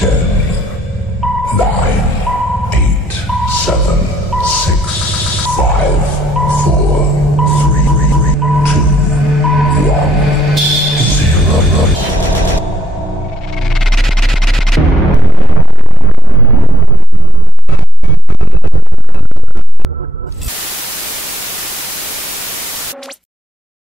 Ten,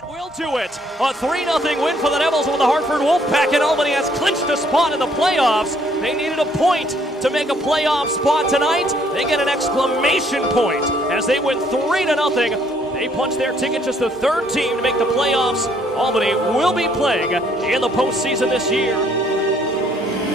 That will do it. A 3 0 win for the Devils with the Hartford Wolfpack and Albany has clinched a spot in the playoffs. They needed a point to make a playoff spot tonight. They get an exclamation point as they win 3 to nothing. They punch their ticket, just the third team to make the playoffs. Albany will be playing in the postseason this year.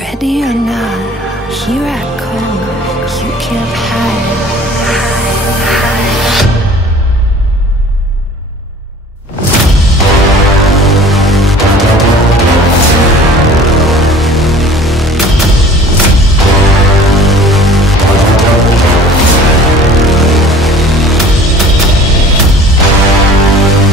Ready or not, here I come. You can't hide.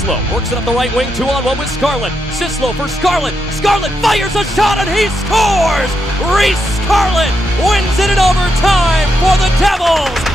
Sislo works it up the right wing, two on one with Scarlett. Sislo for Scarlett. Scarlett fires a shot and he scores! Reece Scarlett wins it in overtime for the Devils